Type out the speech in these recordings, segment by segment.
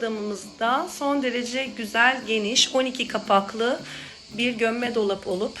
terasımızda son derece güzel, geniş, 12 kapaklı bir gömme dolap olup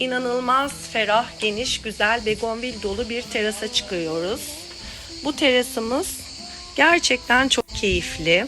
inanılmaz ferah, geniş, güzel, begonvil dolu bir terasa çıkıyoruz. Bu terasımız gerçekten çok keyifli.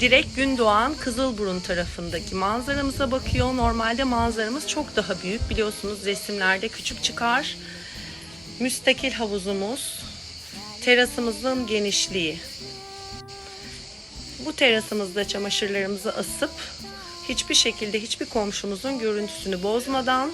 Direkt gün doğan Kızılburun tarafındaki manzaramıza bakıyor. Normalde manzaramız çok daha büyük. Biliyorsunuz resimlerde küçük çıkar. Müstakil havuzumuz, terasımızın genişliği. Bu terasımızda çamaşırlarımızı asıp hiçbir şekilde hiçbir komşumuzun görüntüsünü bozmadan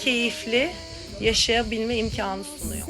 keyifli yaşayabilme imkanı sunuyor.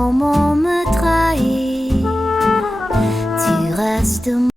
Maman me trahit.